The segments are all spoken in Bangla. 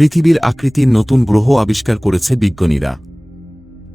পৃথিবীর আকৃতির নতুন গ্রহ আবিষ্কার করেছে বিজ্ঞানীরা।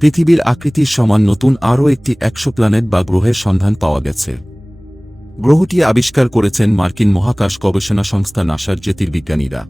পৃথিবীর আকৃতির সমান নতুন আরও একটি একশো প্ল্যানেট বা গ্রহের সন্ধান পাওয়া গেছে। গ্রহটি আবিষ্কার করেছেন মার্কিন মহাকাশ গবেষণা সংস্থা নাসার জ্যোতির্বিজ্ঞানীরা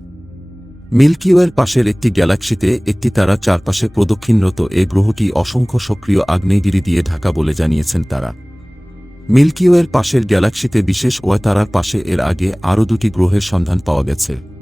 মিল্কিওয়ের পাশের একটি গ্যালাক্সিতে একটি তারা চারপাশে প্রদক্ষিণরত এ গ্রহটি অসংখ্য সক্রিয় আগ্নেয়গিরি দিয়ে ঢাকা বলে জানিয়েছেন তারা। মিল্কিওয়ের পাশের গ্যালাক্সিতে বিশেষ ওয়া তারার পাশে এর আগে আরও দুটি গ্রহের সন্ধান পাওয়া গেছে।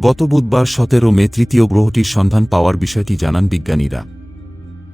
গত বুধবার সতেরো মে তৃতীয় গ্রহটির সন্ধান পাওয়ার বিষয়টি জানান বিজ্ঞানীরা।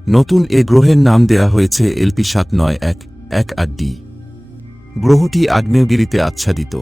নতুন এ গ্রহের নাম দেয়া হয়েছে এলপি সাত নয় এক এক আট ডি। গ্রহটি আগ্নেয়গিরিতে আচ্ছাদিত।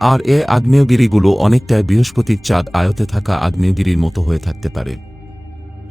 আর এ আগ্নেয়গিরিগুলো অনেকটাই বৃহস্পতির চাঁদ আয়তে থাকা আগ্নেয়গিরির মতো হয়ে থাকতে পারে।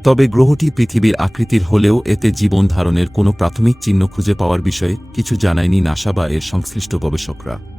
তবে গ্রহটি পৃথিবীর আকৃতির হলেও এতে জীবন ধারণের কোনো প্রাথমিক চিহ্ন খুঁজে পাওয়ার বিষয়ে কিছু জানায়নি নাসা বা এর সংশ্লিষ্ট গবেষকরা।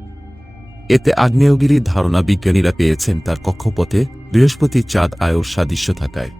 এতে আগ্নেয়গিরির ধারণা বিজ্ঞানীরা পেয়েছেন তার কক্ষপথে বৃহস্পতির চাঁদ আয়র সাদৃশ্য থাকায়।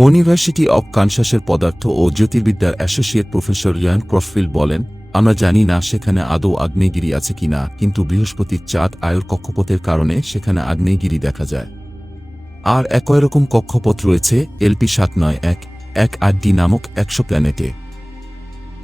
ইউনিভার্সিটি অব কানসাসের পদার্থ ও জ্যোতির্বিদ্যার অ্যাসোসিয়েট প্রফেসর ইয়ান ক্রসফিল্ড বলেন, আমরা জানি না সেখানে আদৌ আগ্নেয়গিরি আছে কিনা, কিন্তু বৃহস্পতির চাঁদ আয়র কক্ষপথের কারণে সেখানে আগ্নেয়গিরি দেখা যায়। আর একই রকম কক্ষপথ রয়েছে এলপি সাত নয় এক এক আট ডি নামক একশো প্ল্যানেটে।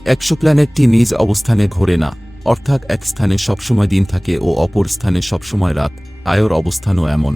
একশো প্ল্যানেটটি নিজ অবস্থানে ঘোরে না। অর্থাৎ এক স্থানে সবসময় দিন থাকে ও অপর স্থানে সবসময় রাত। আয়র অবস্থানও এমন।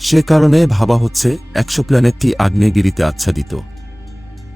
সে কারণে ভাবা হচ্ছে, একশো প্ল্যানেটটি আগ্নেয়গিরিতে আচ্ছাদিত।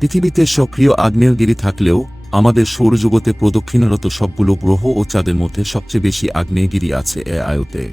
পৃথিবীতে সক্রিয় আগ্নেয়গিরি থাকলেও আমাদের সৌরজগতে প্রদক্ষিণরত সবগুলো গ্রহ ও চাঁদের মধ্যে সবচেয়ে বেশি আগ্নেয়গিরি আছে এ আয়তে।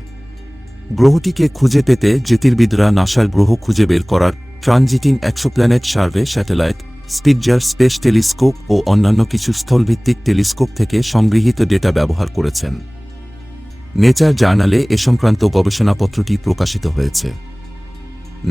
গ্রহটিকে খুঁজে পেতে জ্যোতির্বিদরা নাসার গ্রহ খুঁজে বের করার ট্রানজিটিং একশো planet survey satellite Spitzer space telescope ও অন্যান্য কিছু স্থলভিত্তিক টেলিস্কোপ থেকে সংগৃহীত ডেটা ব্যবহার করেছেন। নেচার জার্নালে এ সংক্রান্ত গবেষণাপত্রটি প্রকাশিত হয়েছে।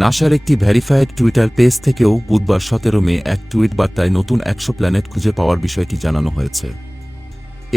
নাসার একটি ভ্যারিফায়েড টুইটার পেজ থেকেও বুধবার সতেরো মে এক টুইট বার্তায় নতুন একশো প্ল্যানেট খুঁজে পাওয়ার বিষয়টি জানানো হয়েছে।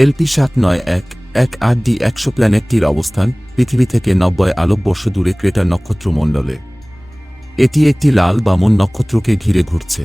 এলপি সাত নয় এক এক আট ডি একশো প্ল্যানেটটির অবস্থান পৃথিবী থেকে নব্বই আলোকবর্ষ দূরে ক্রেটার নক্ষত্রমণ্ডলে। এটি একটি লাল বামন নক্ষত্রকে ঘিরে ঘুরছে।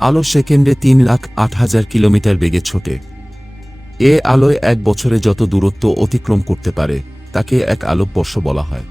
আলো সেকেন্ডে তিন লাখ আট হাজার কিলোমিটার বেগে ছোটে। এ আলোয় এক বছরে যত দূরত্ব অতিক্রম করতে পারে, তাকে এক আলোকবর্ষ বলা হয়।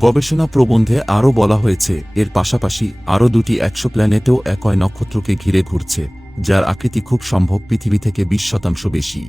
গবেষণা প্রবন্ধে আরও বলা হয়েছে, এর পাশাপাশি আরও দুটি একশো প্ল্যানেটও একই নক্ষত্রকে ঘিরে ঘুরছে, যার আকৃতি খুব সম্ভব পৃথিবী থেকে বিশ শতাংশ বেশি।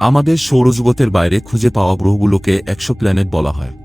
আমাদের সৌরজগতের বাইরে খুঁজে পাওয়া গ্রহগুলোকে একশো প্ল্যানেট বলা হয়।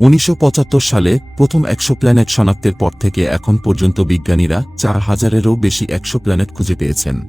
উনিশশো পঁচাত্তর সালে প্রথম একশো প্ল্যানেট শনাক্তের পর থেকে এখন পর্যন্ত বিজ্ঞানীরা চার হাজারেরও বেশি একশো প্ল্যানেট খুঁজে পেয়েছেন।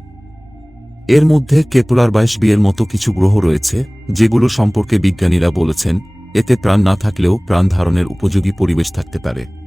এর মধ্যে কেপুলার বাইশ বিয়ের মতো কিছু গ্রহ রয়েছে, যেগুলো সম্পর্কে বিজ্ঞানীরা বলেছেন, এতে প্রাণ না থাকলেও প্রাণ ধারণের উপযোগী পরিবেশ থাকতে পারে।